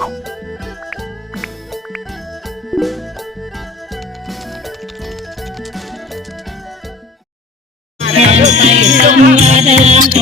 ข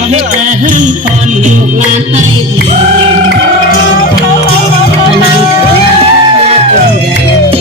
อให้ตาทั้งคนลูกหลานให้ดีนัน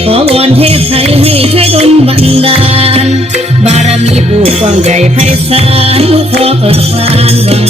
ขอวอนเทพไทยให้ช่วยดลบันดาล บารมีผู้กว้างใหญ่ไพศาลขอกราบลานหวัง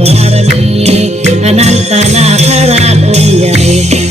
บารมี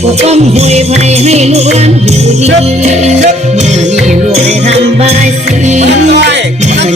ปกป้องห่วยภัยให้ลูกหลานอยู่ดีเมื่อนี้ลูกได้ทำบายสีต้อย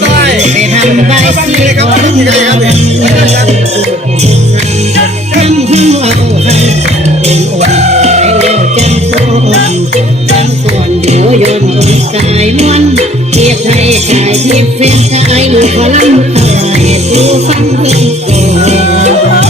ต้อยไปทำใบสีขอทำงานทำให้เอาให้เป็นอนให้เร็วจังโคนจังส่วนเดี๋ยวยนต์คนกายมวนเทียบให้กายเทียบเฟ้นกายลูกขอลำถวายดูฟังเพิ่งก่อน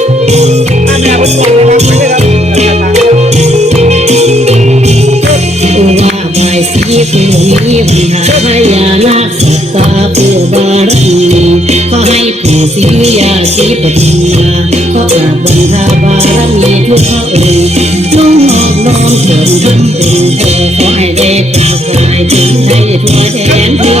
สียาสีปฐุมาขอกราบบรรดาบารมีทุกพระองค์น้องนอบน้อมเถิดทั้งองค์เธอขอให้ได้กราบไหว้ถึงให้ทั่วแทนทั่ว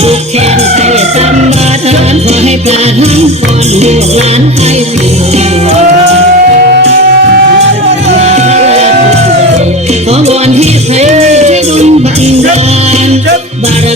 ทุกแขนให้สัมมาทานขอให้ปราทั้ง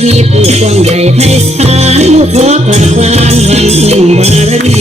มีผู้กว้างใหญ่ไพศาลลูกขอกราบลานวังพึ่งบารมี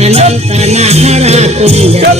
อนันตนาคราชองค์ใหญ่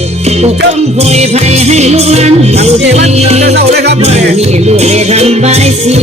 ปกป้องโพยภัยให้ลูกหลานอยู่ดีเมื่อนี้ลูกได้ทำใบสี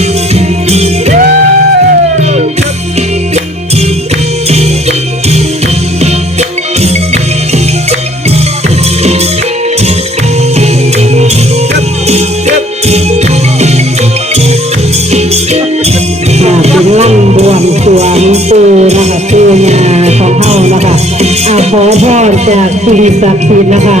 อาขอพรจากสิ่งศักดิ์สิทธิ์นะคะ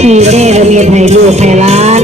ที่เนรมีให้ลูกให้ล้าน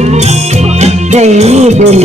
ได้มีบุญ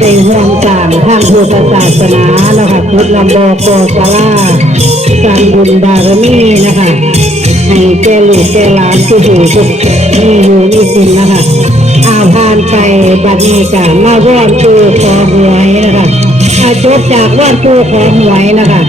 ได้ห่วงสร้างทางพุทธศาสนานะคะพุทธลำบอกโกสาราสร้างบุญบารมีนะคะให้แก่ลูกแก่หลานทุกผู้ทุกมีอยู่มีกินนะคะอาพานไปบัดนี้กะมาร่วมตูขอหวยนะคะอาจบจากว่านตูขอหวยนะคะ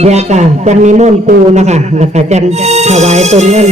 เดี๋ยวกะจันนิมนต์ตูนะคะแล้วก็จันถวายต้นเงิน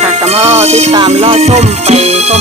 ค่ะก็มาติดตามรอชมไป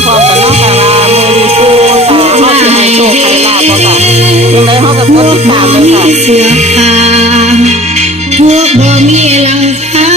พร้อมๆกันเนาะค่ะว่ามือดีปูต่อเฮาสิให้โชคให้ลาบบ่ค่ะยังไงเฮาก็กดติดตามเลยค่ะเสือขางพวกบ่มีหลังคา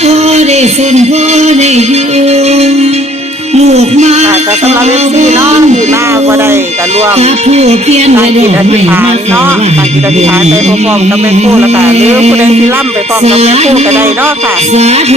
พอได้สนพอได้อยู่ ลูกมาค่ะก็สำหรับ FC เนาะที่มาบ่ได้ก็ร่วมตาผู้เพียนตั้งจิตอธิษฐานเนาะตั้งจิตอธิษฐานไปพร้อมๆกับแม่ครูแล้วก็หรือผู้ใดสิล่ำไปพร้อมกับแม่ครูก็ได้เนาะค่ะ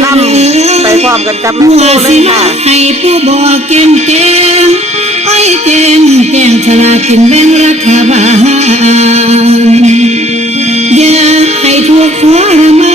ล่ำไปพร้อมกันกับแม่ครูเลยค่ะให้ผู้บอกเก่งเก่งไอ้เก่งแก่งฉลากินแบ่งรัฐบาลอย่าให้ทุกข์ทรมา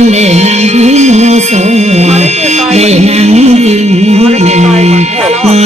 นได้นั่งพิงโมโสได้นั่งพิงโ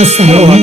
มโสอัน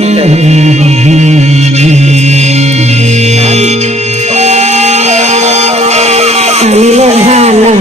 นี้โรงทานนะ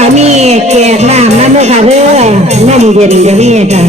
อันนี้แกกน้ำนั่นนะคะเด้อน้ำเย็นจะนี่ค่ะ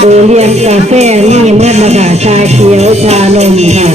โดเรียนกาแฟนี่เมื่อนะคะชาเขียวชานมค่ะ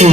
ค่ะ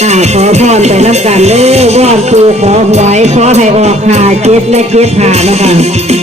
ค่ะขอพรไปน้ำกันเด้อวอนครูขอหวยขอให้ออกหาเจ็ดและเจ็ดหานะคะ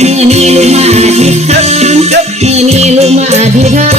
เมื่อนี้ลุงมาอธิษฐานเมื่อนี้ลุงมาอธิษฐานขอบน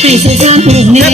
ขอบ้านให้สุขสันต์ลูกแน่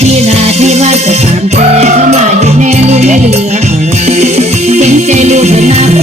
ที่นาที่บ้านก็ตามแต่เข้ามาอยู่แน่ลูกไม่เหลืออะไรเป็นใจลูกเป็นนาค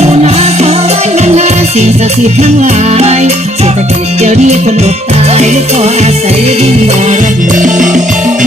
ศักดิ์สิทธิ์ทั้งหลายเศรษฐกิจเดี๋ยวนี้คนอดตายลูกขออาศัยบุญบารมี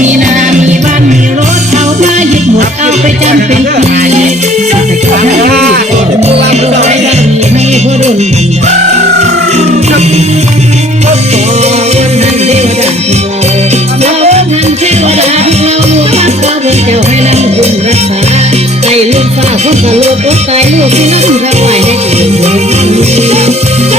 มีนา มีบ้าน มีรถเอามายึดหมดเอาไปจำเป็นปีเศรษฐกิจทั้งหลายก็มีรวยบารมีให้ผู้รุ่นพัน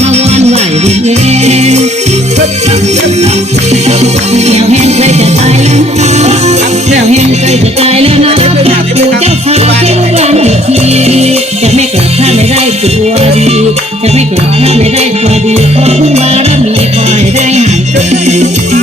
มาวันไหวดินแห่เหี่ยวแห้งเคยจะตายแล้วนะเหี่ยวแห้งเคยจะตายแล้วนะปู่เจ้าข้าเทวดาอีกทีจะไม่กลับถ้าไม่ได้ตัวดี จะไม่กลับถ้าไม่ได้ตัวดีขอบุญบารมีคอยได้หายไป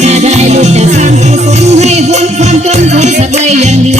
ถ้าได้ลูกจะสร้างกุศลให้พ้นความจนขอสักใบอย่างดี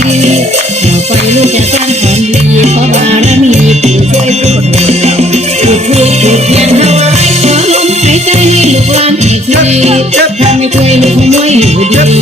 ต่อไปลูกจะ หลานอีถ้าไม่ช่วยลูกขโมยอยู่ดี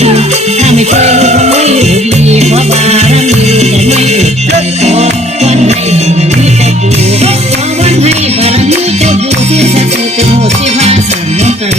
ถ้าไม่ช่วยลูกขโมยอยู่ดีขอบารมีจะไม่อึดขอวันให้บารมีจ้าปู่ขอวันให้บารมีจ้าปู่ที่สักดิ์สิทธิ์เป็นโหดที่พาสั่งน้องกัน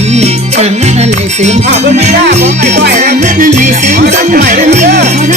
สั่งว่ากันเลยเสริมอ้าวเพิ่นมีหน้าของไอ้ก้อยนะนั่นเลยเสริมสั่งใหม่แล้วนี่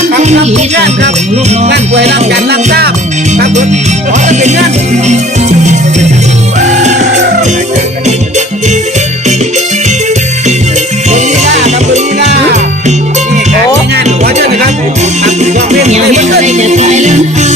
เขาทำคครันบดีครับทุกต่งานครับลูกน้องนั่นป่วยรับการรับทราบครับเพิ่นขอจะเป็นงาน จะตายแล้วนะ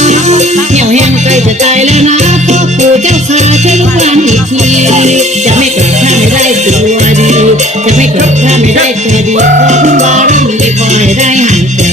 เหี่ยวแห้งใกล้จะตายแล้วนะพ่อปู่เจ้าขาช่วยลูกหลานอีกทีจะไม่กลับข้าไม่ได้ตัวดี จะไม่กลับข้าไม่ได้ตัวดีขอบุญบารมีคอยได้ห่างไกล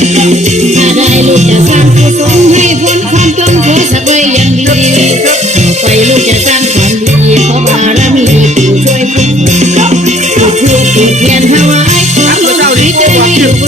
ถ้าได้ลูกจะสร้างกุศลให้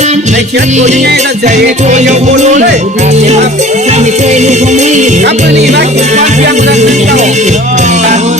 ให้ลูกหลานเขียนตัวยังไงท่นใส่ตัวยาวโมโลเลยครับถ้าไม่ช่วยลูกคงไม่อยู่ครับมื้อนี้มากินข้าวเที่ยงกันนึงเจ้า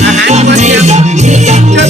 อาหารวันเที่ยงครับ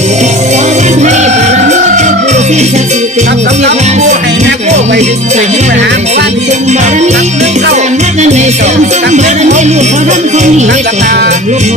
ครับสำหรับผู้ให้แม่ผู้ไปไปยิงไปหาหมู่บ้านที่ครับนึงเก้าครับเล่นผมครับกระตา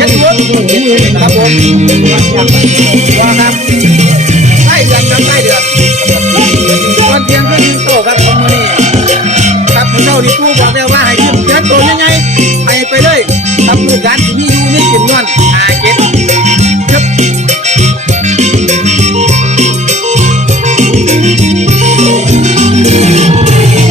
ย็ดวุ้นครับผมว่าครับไล่เดือนครับไล่เดือนวันเที่ยงก็ ครับเจ้าที่ผู้บอกแล้วว่าให้ขึ้นเจ็ดตัวยังไง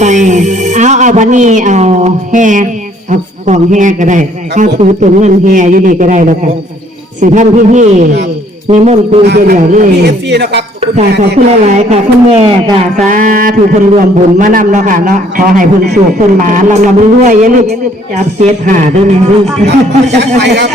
ไป เอาเอาวันนี้เอาแฮเอากล่องแฮก็ได้เอาตูตุนเงินแฮอยู่นี่ก็ได้แล้วกันสิท่านพี่พี่นิมนต์ปูเดียวเลยเอฟซีนะครับค่ะขอบคุณหลายๆค่ะคุณแม่ค่ะสาธุคนรวมบุญมานำเนาะค่ะเนาะขอให้เพิ่นสุขเพิ่นหมาลำลำรวยอย่าลืมจับเจ็ดหาด้วยนะลูกจัดไปครับ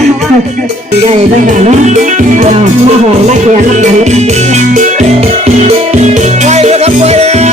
ใหญ่ด้วยค่ะเนาะเอามาหอมมาแกนมากันไปเลยครับไปเลย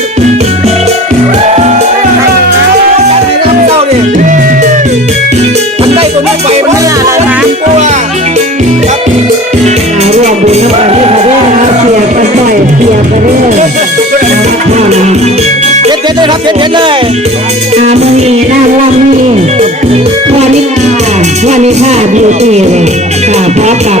นี้ค่ะบิวตี้เลยค่ะพร้อมกับ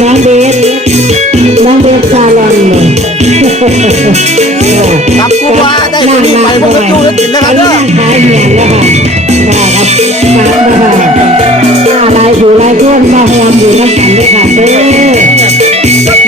น้องเบสน้องเบสซาลอนเลยครับกูว่าได้ตัวนี้ไปผมก็ดูแล้วกินนะครับเด้อขายเหียนแล้วค่ะค่ะครับมาแล้วค่ะหน้าลายผูลายก้นมาหอมอยู่น้ำกันด้วยค่ะเด้อ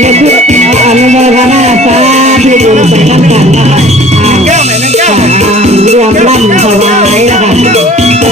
ในที่เอาอนุโมทนาสาธุบุญบุญไปน้ำกันนะคะอ่าแก้วไหนนั่นแก้วอ่ารวมร่ำถวายนะคะ ต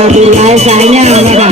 าบุญหลายสายย่างนะคะ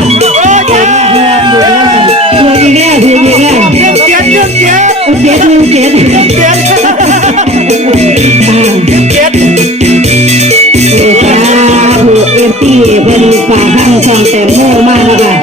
รวมอีกแล้วถืออีกแล้วเรื่องเกียรเรื่องเกียรเจ็ดหนึ่งเจ็ดเกียรอ่าเกียรเอตาถูกเอฟซีเป็นฝ่าข้างช่องแต่โม่มากนะคะ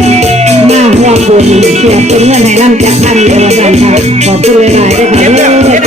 มาร่วมบุญเสียเป็นเงินให้น้ำจากพันเดียวกันค่ะขอบคุณหลายๆด้วยค่ะ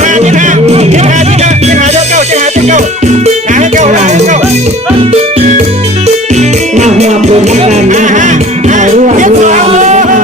ร่วมบุญกันนะคะมาร่วมรวมนะคะ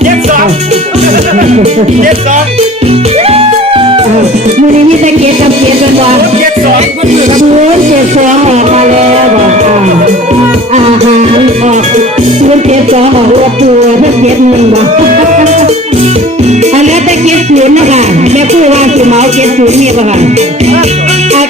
เกียรสองเกียรสองอ่ามือนี้มีแต่เกียรติกับเกียรติกันว่าเกียรสองศูนย์เจ็ดสองออกมาแล้วบอกอ่าอาหารออกศูนย์เจ็ดสองออกรวตัวเพื่อเจ็ดหนึ่งบอกอันแล้วแต่เจ็ดศูนย์นะคะแม่คู่ว่าสิเมาเจ็ดศูนย์มีป่ะคะ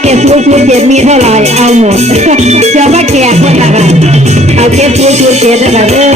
เจ็ดศูนย์ศูนย์เจ็ดมีเท่าไหร่เอาหมดจะมาแจกคนละค่ะเอาเจ็ดศูนย์ศูนย์เจ็ดนะคะเด้อ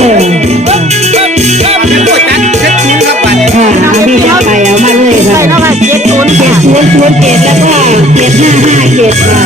เป็นผู้จัดเช็ดชิ้นครับบัตรค่ะเอาพี่จะไปเอามาเลยค่ะเจ็ดศูนย์เจ็ดศูนย์ศูนย์เจ็ดแล้วก็เจ็ดห้าห้าเจ็ดค่ะ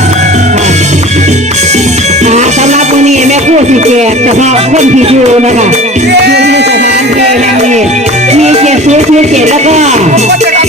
ค่ะสำหรับวันนี้แม่คู่สิแจกเฉพาะคนที่อยู่นะคะอยู่ในสถานที่แห่งนี้มีเจ็ดศูนย์ศูนย์เจ็ดแล้วก็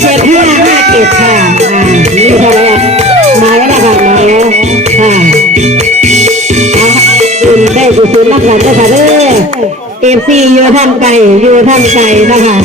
เจ็ดห้าห้าเจ็ดค่ะอ่านี่เท่าไหร่ มาแล้วนะคะมาแล้วค่ะอาคุณได้กุศลรับกันด้วยค่ะเด้อเอฟซีอยู่ท่านไกลอยู่ท่านไกลนะคะ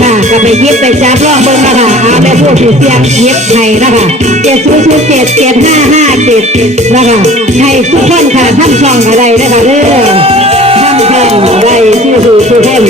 ค่ะก็ไปยิบไปจับรอบเบิ้งนะคะเอาไปพูดถึงเสียงยิบให้นะคะเจ็ดศูนย์ศูนย์เจ็ดเจ็ดห้าห้าเจ็ดนะคะให้ทุกคนค่ะท่านช่องอะไรนะคะเด้อท่านช่องอะไรชื่อคือทุกคน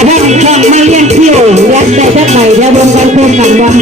แต่ท่านช่องไม่เลี้ยงคิวยัดได้จักไหนเดี๋ยวเบงกันเพิ่มกันวัน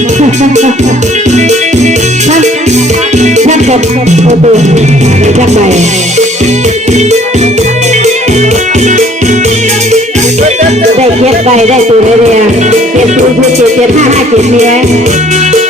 ท่านท่านกดประตูได้จักไหนได้เก็บไปได้ตัวเลยเนี่ยเก็บศูนย์ศูนย์เจ็ดเจ็ดห้าห้าเจ็ดเนี่ย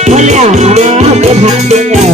หมดแล้วอ๋อเก็บหักเก็บแล้ว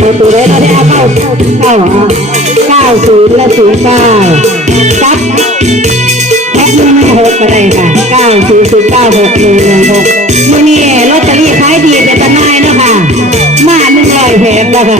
ตัวตัวเลยเราได้เอาเข้าเข้าอะเก้าศูนย์และศูนย์เก้าซับ แพ็คหนึ่งหกก็ได้ค่ะเก้าศูนย์ศูนย์เก้าหกหนึ่งหนึ่งหกมื่อนี้ลอตเตอรี่ขายดีเป็นตะนายเนาะค่ะ มาหนึ่งร้อยแผงแล้วค่ะ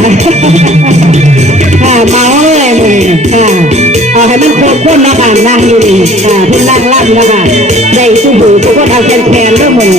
ค่ะเมาเลยมือนี้ค่ะเอาให้มันครบคนแล้วค่ะนั่งอยู่นี่ค่ะพุ่นนั่งรับแล้วค่ะได้ทุกผู้ทุกคนเอาแคนแคนเรื่องมือ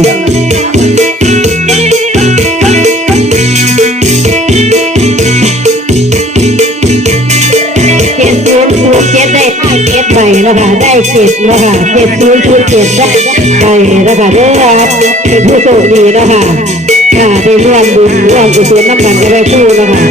ด้ห้าเจ็ดใบแล้วค่ะได้เจ็ดแล้วค่ะเจ็ดศูนย์ศูนย์เจ็ดได้ใบแล้วค่ะได้รับเป็นผู้โชคดีแล้วค่ะค่ะได้ร่วมบุญร่วมกุศลน้ำกันกันได้คู่แล้วค่ะ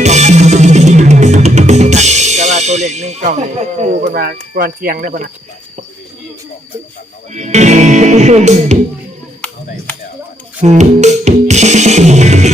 แต่ว่าตัวเล็กหนึ่งกล่องกูเป็นมาก่อนเที่ยงได้ปะนะ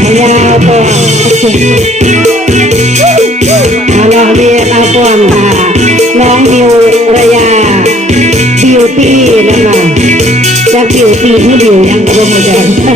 พยาวตัวอาลองเรียนอาปอนค่ะ น้องบิวระยาบิวตี้นะคะจะบิวตี้ที่บิวยังระโดดเดินค่ะ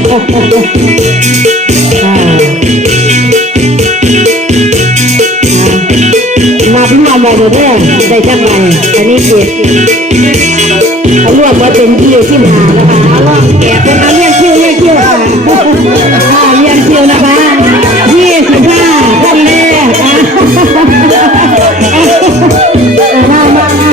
นับรวมไปหมดเลยได้จังไงอันนี้เจ็ดเอารวมมาเป็นที่ที่หานะคะเอาลองแกะเป็นเอาเลี้ย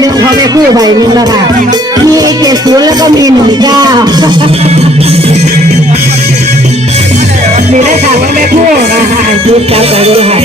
หนึ่งเขาไม่คู่ใบหนึ่งแล้วค่ะ มีเจ็ดศูนย์แล้วก็มีหนึ่งเก้ามีได้ข่าวว่าแม่คู่นะคะพูดจับไปเลยค่ะ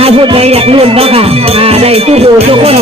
ถ้าพูดไปอยากรุ่นก็ค่ะอ่าได้ตู้ดูทุกคน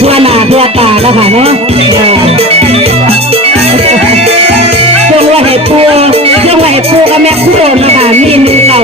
ทั่วหน้าทั่วตาแล้วค่ะเนาะอ่าช่วงว่าให้ปูช่วงว่าให้ปูกับแม่คู่นะคะมีหนึ่งเก่า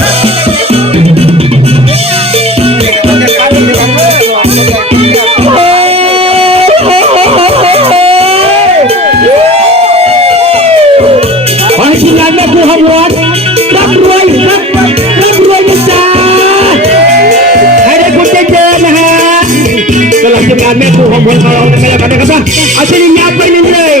านแม่คู่ขบวนของเราจะไม่ล้วกันนะครับนะเอาชนิดยาวไปเรื่อยๆ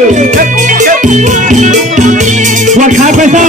วันขายไปเศร้า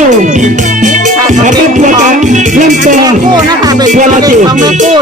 ขอเป็นตัวขกัอนงเริ่มตัวคู่นะคะเป็นตัวเลขของแม่คู่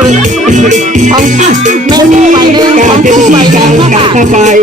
ของแม่คู่ใบหนึ่งขกาอรงเป็นคู่ใบหนึ่งนะการคะสบาย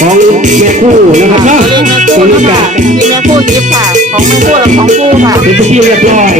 ของแม่คู่นะครับเนาะเลขแม่ตรคู่งนะนี้คะจะที่แม่คู่ยิบค่ะ ของแม่คู่และของคู่ค่ะ เป็นที่เรียบร้อย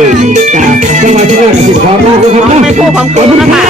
จากจังหวัดที่น่กับสิบพร้อมนะครับของแม่คู่ของคู่นะคะ